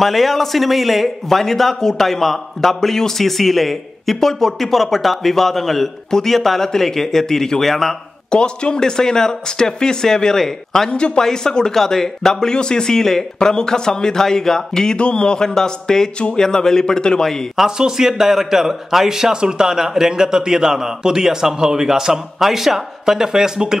മലയാള സിനിമയിലെ വനിതാ കൂട്ടായ്മ ഡബ്ല്യു സി സിയിലെ ഇപ്പോൾ പൊട്ടിപ്പുറപ്പെട്ട വിവാദങ്ങൾ പുതിയ തലത്തിലേക്ക് എത്തിയിരിക്കുകയാണ്. കോസ്റ്റ്യൂം ഡിസൈനർ സ്റ്റെഫി സേവിറെ അഞ്ചു പൈസ കൊടുക്കാതെ ഡബ്ല്യു സി സിയിലെ പ്രമുഖ സംവിധായിക ഗീതു മോഹൻദാസ് തേച്ചു എന്ന വെളിപ്പെടുത്തലുമായി അസോസിയേറ്റ് ഡയറക്ടർ ഐഷ സുൽത്താന രംഗത്തെത്തിയതാണ് പുതിയ സംഭവ വികാസം. ഐഷ തന്റെ ഫേസ്ബുക്കിൽ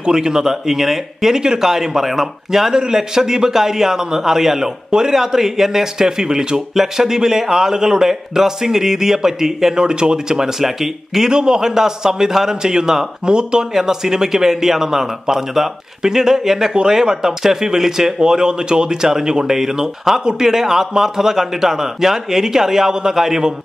കുറിക്കുന്നത് ഇങ്ങനെ എനിക്കൊരു കാര്യം പറയണം. ഞാനൊരു ലക്ഷദ്വീപ് കാരിയാണെന്ന് അറിയാലോ. ഒരു രാത്രി എന്നെ സ്റ്റെഫി വിളിച്ചു. ലക്ഷദ്വീപിലെ ആളുകളുടെ ഡ്രസ്സിംഗ് രീതിയെ പറ്റി എന്നോട് ചോദിച്ച് മനസ്സിലാക്കി. ഗീതു മോഹൻദാസ് സംവിധാനം ചെയ്യുന്ന മൂത്തോൻ എന്ന സിനിമയ്ക്ക് വേണ്ടിയാണെന്നാണ് പറഞ്ഞത്. പിന്നീട് എന്നെ കുറെ വട്ടം സ്റ്റെഫി വിളിച്ച് ഓരോന്ന് ചോദിച്ചറിഞ്ഞുകൊണ്ടേയിരുന്നു. ആ കുട്ടിയുടെ ആത്മാർത്ഥത കണ്ടിട്ടാണ് ഞാൻ എനിക്കറിയാവുന്ന കാര്യവും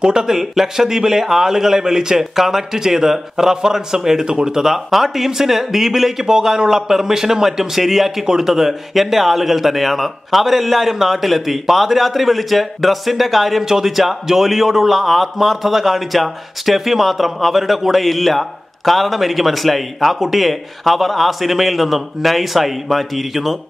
കൂട്ടത്തിൽ ലക്ഷദ്വീപിലെ ആളുകളെ വിളിച്ച് കണക്ട് ചെയ്ത് റഫറൻസും എടുത്തു കൊടുത്തത്. ആ ടീംസിന് ദ്വീപിലേക്ക് പോകാനുള്ള പെർമിഷനും മറ്റും ശരിയാക്കി കൊടുത്തത് എന്റെ ആളുകൾ തന്നെയാണ്. അവരെല്ലാരും നാട്ടിലെത്തി. പാതിരാത്രി വിളിച്ച് ഡ്രസ്സിന്റെ കാര്യം ചോദിച്ച ജോലിയോടുള്ള ആത്മാർത്ഥത കാണിച്ച സ്റ്റെഫി മാത്രം അവരുടെ കൂടെ ഇല്ല. കാരണം എനിക്ക് മനസ്സിലായി. ആ കുട്ടിയെ അവർ ആ സിനിമയിൽ നിന്നും നൈസായി മാറ്റിയിരിക്കുന്നു.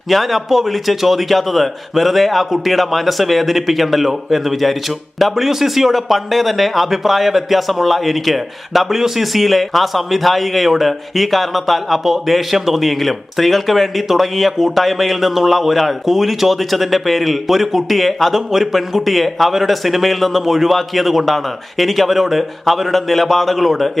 ഞാൻ അപ്പോ വിളിച്ച് ചോദിക്കാത്തത് വെറുതെ ആ കുട്ടിയുടെ മനസ്സ് വേദനിപ്പിക്കണ്ടല്ലോ എന്ന് വിചാരിച്ചു. ഡബ്ല്യു സി സിയോട് പണ്ടേ തന്നെ അഭിപ്രായ വ്യത്യാസമുള്ള എനിക്ക് ഡബ്ല്യു സി സിയിലെ ആ സംവിധായികയോട് ഈ കാരണത്താൽ അപ്പോ ദേഷ്യം തോന്നിയെങ്കിലും സ്ത്രീകൾക്ക് വേണ്ടി തുടങ്ങിയ കൂട്ടായ്മയിൽ നിന്നുള്ള ഒരാൾ കൂലി ചോദിച്ചതിന്റെ പേരിൽ ഒരു കുട്ടിയെ അതും ഒരു പെൺകുട്ടിയെ അവരുടെ സിനിമയിൽ നിന്നും ഒഴിവാക്കിയത് കൊണ്ടാണ് എനിക്ക് അവരോട് അവരുടെ നിലപാടുകളോട്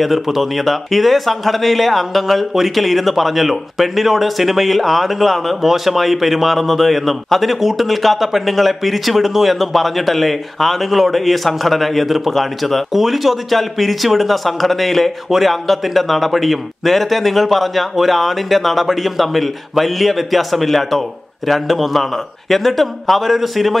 എതിർപ്പ് തോന്നിയത്. ഇതേ സംഘടനയിലെ അംഗങ്ങൾ ഒരിക്കൽ ഇരുന്ന് പറഞ്ഞല്ലോ പെണ്ണിനോട് സിനിമയിൽ ആണുങ്ങളാണ് മോശമായി പെരുമാറുന്നത് എന്നും അതിന് കൂട്ടുനിൽക്കാത്ത പെണ്ണുങ്ങളെ പിരിച്ചുവിടുന്നു എന്നും പറഞ്ഞിട്ടല്ലേ ആണുങ്ങളോട് ഈ സംഘടന എതിർപ്പ് കാണിച്ചത്. കൂലി ചോദിച്ചാൽ പിരിച്ചുവിടുന്ന സംഘടനയിലെ ഒരു അംഗത്തിന്റെ നടപടിയും നേരത്തെ നിങ്ങൾ പറഞ്ഞ ഒരു ആണിന്റെ നടപടിയും തമ്മിൽ വലിയ വ്യത്യാസമില്ലാട്ടോ. രണ്ടും ഒന്നാണ് എന്നിട്ടും അവരൊരു സിനിമ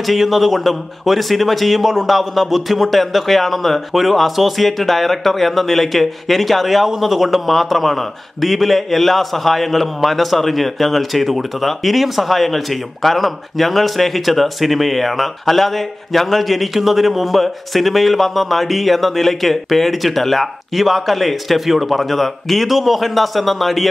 ചെയ്യുന്നത് കൊണ്ടും ഒരു സിനിമ ചെയ്യുമ്പോൾ ഉണ്ടാവുന്ന ബുദ്ധിമുട്ട് എന്തൊക്കെയാണെന്ന് ഒരു അസോസിയേറ്റ് ഡയറക്ടർ എന്ന നിലയ്ക്ക് എനിക്ക് അറിയാവുന്നത് കൊണ്ടും മാത്രമാണ് ദ്വീപിലെ എല്ലാ സഹായങ്ങളും മനസ്സറിഞ്ഞ് ഞങ്ങൾ ചെയ്തു കൊടുത്തത്. ഇനിയും സഹായങ്ങൾ ചെയ്യും. കാരണം ഞങ്ങൾ സ്നേഹിച്ചത് സിനിമയെയാണ്. അല്ലാതെ ഞങ്ങൾ ജനിക്കുന്നതിന് മുമ്പ് സിനിമയിൽ വന്ന നടി എന്ന നിലയ്ക്ക് പേടിച്ചിട്ടല്ല. ഈ വാക്കല്ലേ സ്റ്റെഫിയോട് പറഞ്ഞത്. ഗീതു മോഹൻദാസ് എന്ന നടിയെ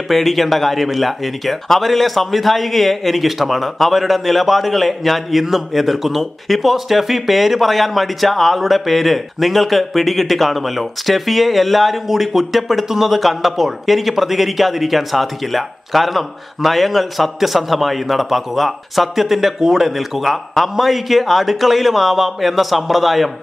പേടിക്കേണ്ട കാര്യമില്ല എനിക്ക്. അവരിലെ സംവിധായികയെ എനിക്കിഷ്ടമാണ്. അവരുടെ നിലപാടുകളെ ഞാൻ ഇന്നും എതിർക്കുന്നു. ഇപ്പോ സ്റ്റെഫി പേര് പറയാൻ മടിച്ച ആളുടെ പേര് നിങ്ങൾക്ക് പിടികിട്ടി കാണുമല്ലോ. സ്റ്റെഫിയെ എല്ലാരും കൂടി കുറ്റപ്പെടുത്തുന്നത് കണ്ടപ്പോൾ എനിക്ക് പ്രതികരിക്കാതിരിക്കാൻ സാധിക്കില്ല. കാരണം നയങ്ങൾ സത്യസന്ധമായി നടപ്പാക്കുക സത്യത്തിന്റെ കൂടെ നിൽക്കുക അമ്മായിക്ക് അടുക്കളയിലും ആവാം എന്ന സമ്പ്രദായം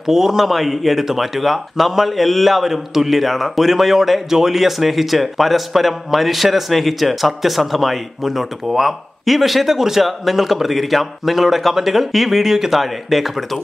പൂർണമായി എടുത്തു മാറ്റുക. നമ്മൾ എല്ലാവരും തുല്യരാണ്. ഒരുമയോടെ ജോലിയെ സ്നേഹിച്ച് പരസ്പരം മനുഷ്യരെ സ്നേഹിച്ച് സത്യസന്ധമായി മുന്നോട്ട് പോവാം. ഈ വിഷയത്തെക്കുറിച്ച് നിങ്ങൾക്കും പ്രതികരിക്കാം. നിങ്ങളുടെ കമന്റുകൾ ഈ വീഡിയോയ്ക്ക് താഴെ രേഖപ്പെടുത്തൂ.